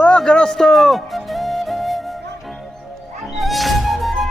ও গৃহস্থ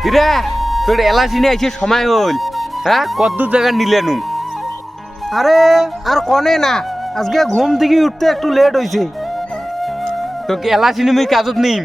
কিরে তোর এলাচি নিয়ে সময় হল। হ্যাঁ কদ্দূর জায়গা নিলে নু? আরে আর কনে না আজকে ঘুম থেকে উঠতে একটু লেট হয়েছে তোকে এলাচি নিয়ে কাজত নিম।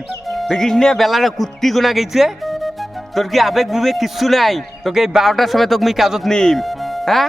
দেখিস নিয়ে বেলাটা কুত্তি গোনা গেছে। তোর কি আবেগ বিবেক কিচ্ছু নাই? তোকে এই বারোটার সময় তোকে আমি কাজত নিম। হ্যাঁ?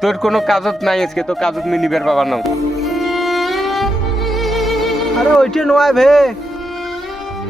তোর কোনো কাজত নাই আজকে তো কাজত নি নিবের বাবা নাও আরে ওইটে নয় ভে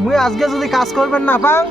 মুই আজকে যদি কাজ করবেন না পাং,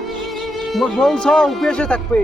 মোর বউ সব উপেসে থাকবে।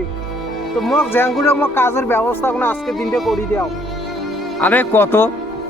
তো মোক জ্যাঙ্গুলে মোক কাজের ব্যবস্থা কোনো আজকে দিনটা করি দাও। আরে কত?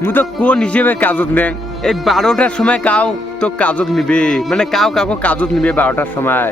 মু তো কোন হিসেবে কাজত নেন এই বারোটার সময় কাউ তো কাজত নিবে। মানে কাউ কাউকে কাজত নিবে বারোটার সময়।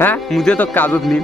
হ্যাঁ? মুঝে তো কাজত নিম।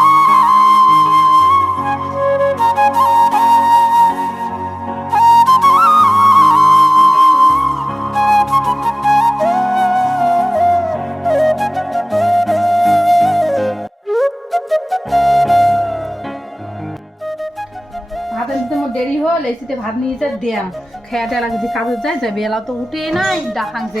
ভাতের দিতে মোর দেরি হল এসিতে ভাত নিয়ে যা দেয়াম। খেয়াতে এলা যদি কাজে যায়, যাবে এলা তো উঠে নাই। ডাকাং যে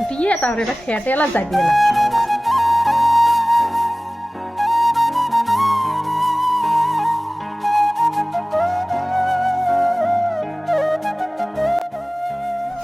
উঠিয়ে তারপরে এটা যাবে এলা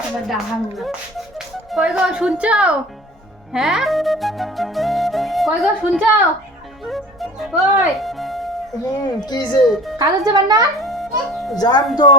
এবার না। কই গো, শুনছ? হ্যাঁ? কই গো, শুনছ? কই? হুম কি যে? কাজের যাবার না? যাম তো।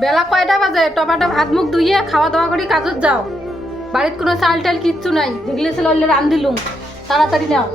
বেলা কয়টা বাজে? টমাটো ভাত মুখ ধুইয়ে খাওয়া দাওয়া করে কাজত যাও। বাড়িত কোনো চাল টাল কিচ্ছু নাই। যেগুলো ছিল রান দিলুম তাড়াতাড়ি নাও।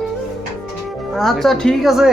আচ্ছা ঠিক আছে।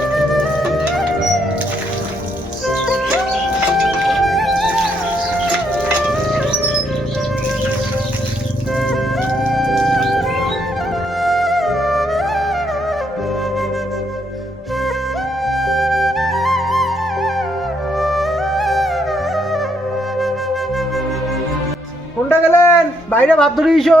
বাইরে ভাত ধরে ইসো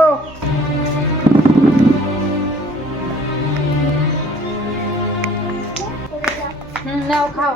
হুম নাও খাও।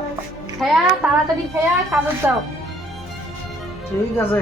খেয়া তাড়াতাড়ি খেয়া কাজত যাও ঠিক আছে।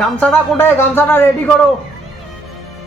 গামছাটা কোনটায় গামছাটা রেডি করো।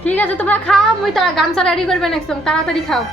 ঠিক আছে তোমরা খাও মুই তারা গামছা রেডি করবে একদম তাড়াতাড়ি খাও।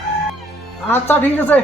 আচ্ছা ঠিক আছে।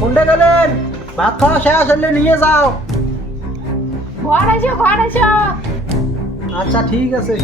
কোনটা গেলেন। ভাত খাওয়া শেষ হলে নিয়ে যাও। ঘর আইসো ঘর আইসো আচ্ছা ঠিক আছে।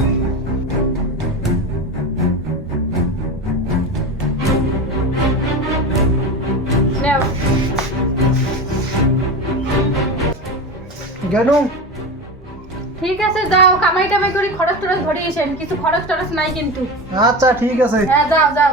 গেনু ঠিক আছে যাও কামাই টামাই করে খরচ টরচ ধরে এসেন কিছু খরচ টরচ নাই কিন্তু। আচ্ছা ঠিক আছে। হ্যাঁ যাও যাও।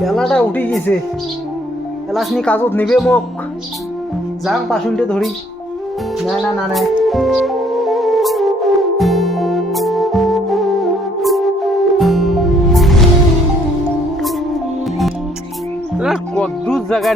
বেলাটা উঠি গেছে। এলাসনি কাজত নিবে মোক। যাং পাশুনটে ধরি না না না না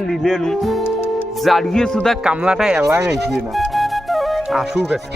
নিলে জারিয়ে সুদা কামলাটা না।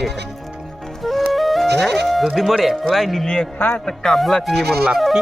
এখানে হ্যাঁ যদি মোর একলাই খা, তা কামলা নিয়ে মোর লাভ কি?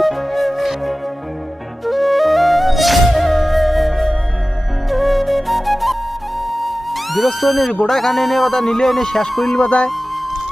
গোটা খানে এনে কথা নিলে এনে শেষ করিল বাদায়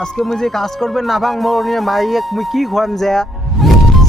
আজকে মুই যে কাজ করবেন না ভাঙ মোর মাইয়ে মুই কি খোয়াম যা?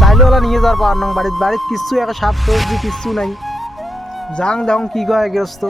চাইলে ওলা নিয়ে যাওয়ার পার নং বাড়িত বাড়িত কিচ্ছু একটা সাপ সবজি কিচ্ছু নাই। যাং যাং কি কয় গৃহস্থ?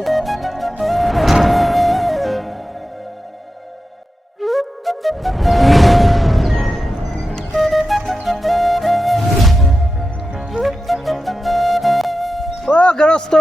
ও গৃহস্থ!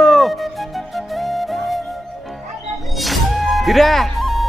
কিরে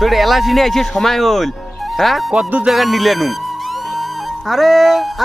তোর এলাচি নিয়ে এসে সময় হল। হ্যাঁ? কদ্দূর জায়গা নিলে নু? আরে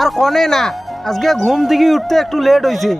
আর কনে না। আজকে ঘুম থেকে উঠতে একটু লেট হয়েছে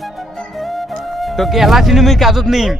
তোকে এলাচি নিমি কাজত নিম।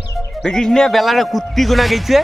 দেখিস না বেলাটা কুত্তি গোনা গেছে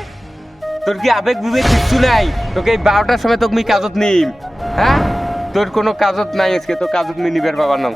তোর কি আবেগ বিবেক কিচ্ছু নাই? তোকে এই বারোটার সময় তোকে আমি কাজত নিম। হ্যাঁ তোর কোনো কাজত নাই আজকে তো কাজত মি নিবের বাবার নাম।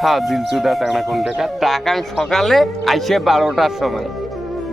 হ্যাঁ দিন চুদা টাকা কোন টাকা টাকা সকালে আইসে বারোটার সময়।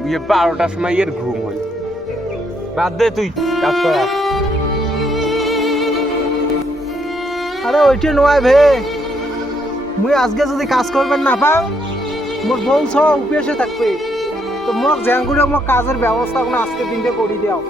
ইয়ে বারোটার সময় এর ঘুম হই বাদ দে তুই, কাজ কর। আরে ওইটি নয় ভে মুই আজকে যদি কাজ করবেন না পাও মোর বউ ছ উপেসে থাকবে। তো মোক জ্যাঙ্গুড়ে মোক কাজের ব্যবস্থা কোনো আজকে দিনটা করি দাও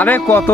আরে কত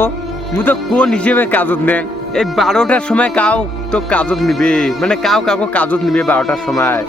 মু তো কোন হিসেবে কাজত নে? এই বারোটার সময় কাউ তো কাজত নিবে। মানে কাউ কাউকে কাজত নিবে বারোটার সময়।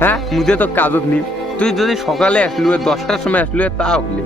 হ্যাঁ মুঝে তো কাজত নিব তুই যদি সকালে আসলু দশটার সময় আসলু তা হলে।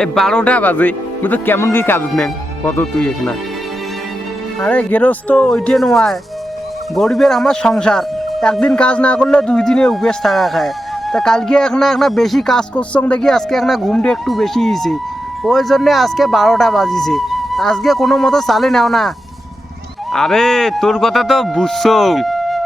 এই বারোটা বাজে মু তো কেমন কি কাজত নেন কত তুই এক না আরে গেরস্ত ওইটি নয় গরিবের আমার সংসার একদিন কাজ না করলে দুই দিনে উপেস থাকা খায়। তা কালকে এক না এক না বেশি কাজ করছং দেখি আজকে এক না ঘুমটা একটু বেশি হয়েছে ওই জন্যে আজকে বারোটা বাজিছে। আজকে কোনো মতো চালে নাও না। আরে তোর কথা তো বুঝছ।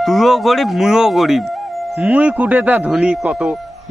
তুইও গরিব মুইও গরিব। মুই কুটে তা ধনী কত?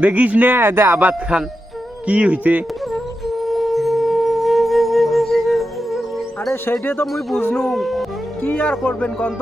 দেখিস নে এতে আবাদ খান। কি হইছে? আরে সেইটাই তো মুই বুঝনু। কি আর করবেন কন্ত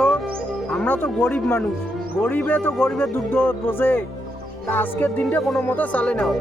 আমরা তো গরিব মানুষ। গরিবে তো গরিবের দুগ্ধ বোঝে আজকের দিনটা কোনো মতো চালে নাও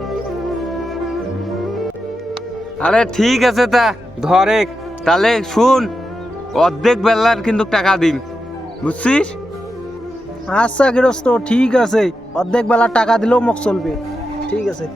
আরে ঠিক আছে তা ধরে তাহলে শুন অর্ধেক বেলার কিন্তু টাকা দিন বুঝছিস? আচ্ছা গৃহস্থ ঠিক আছে অর্ধেক বেলা টাকা দিলেও মোক চলবে ঠিক আছে।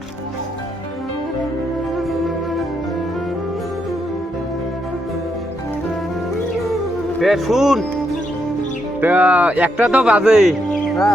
শুন একটা তো বাজে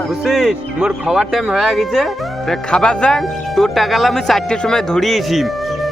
বুঝছিস? মোর খাওয়ার টাইম হয়ে গেছে। তা খাবার যান তোর টাকালা আমি চারটের সময় ধরিয়েছি।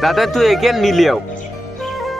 তাতে তুই একে নিলেও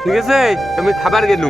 ঠিক আছে? আমি খাবার গেলু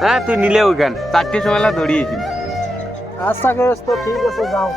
হ্যাঁ তুই নিলেও কেন চারটের সময় ধরিয়েছি। আচ্ছা গৃহস্থ ঠিক আছে যাও।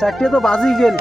চারটে তো বাজি গেল।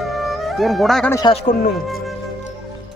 এর গোটা এখানে শেষ করনু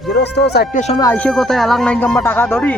গৃহস্থ চারটের সময় আইসে কোথায়? এলাং নাই গাম্বা টাকা ধরি।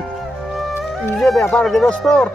যে ব্যাপার গৃহস্থর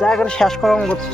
যা এখানে শেষ করাম করছে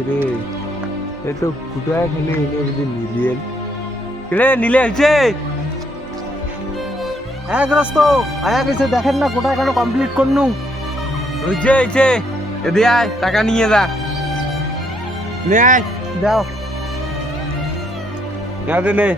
রে এ তো ফুটায় খেলে এনে যদি নিলিয়েন রে নিলে হয়েছে হ্যাঁ গৃহস্থ আয়া গেছে দেখেন না গোটা এখানে কমপ্লিট করনু? হয়েছে হয়েছে এদি আয় টাকা নিয়ে যা। নে আয়। দাও। না দে নে।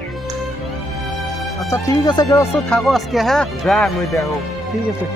আচ্ছা ঠিক আছে গৃহস্থ থাকো আজকে হ্যাঁ? যা মুই দেখো। ঠিক আছে।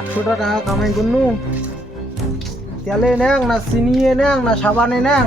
একশোটা টাকা কামাই করনু। তেলে নেং না চিনিয়ে নেং না সাবানে নেং?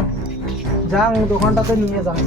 যাং দোকানটাতে নিয়ে যাং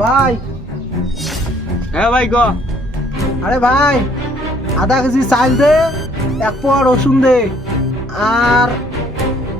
ভাই। হ্যাঁ ভাই ক। আরে ভাই আধা কেজি চাল দে এক পোয়া রসুন দে আর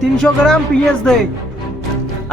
তিনশো গ্রাম পেঁয়াজ দে।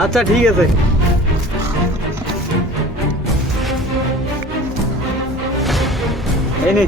আচ্ছা ঠিক আছে। এই নে।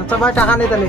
আচ্ছা ভাই, টাকা নেই তাহলে।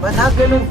ভাই, থাক, গেলুম।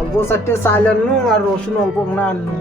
অল্প চারটে চাইল আনলু আর রসুন অল্প না আনলু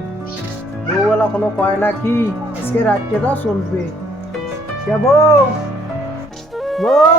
বউবেলা কোনো কয় না কি, আজকে রাত্রে দাও চলবে। কে বউ বউ।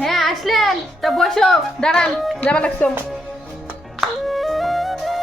হ্যাঁ আসলেন। তা বসো দাঁড়ান যাবা লাগছো।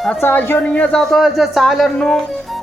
আচ্ছা আইসো নিয়ে যাও তো যে চাল আনু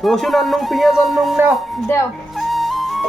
রসুন আনু পেঁয়াজ আনু নাও। দেও।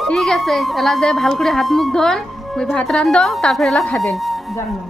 ঠিক আছে এলা যে ভালো করে হাত মুখ ধোন ওই ভাত রান্ধ তারপরে এলা খাবেন। জানো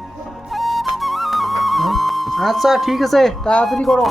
আচ্ছা ঠিক আছে তাড়াতাড়ি করো।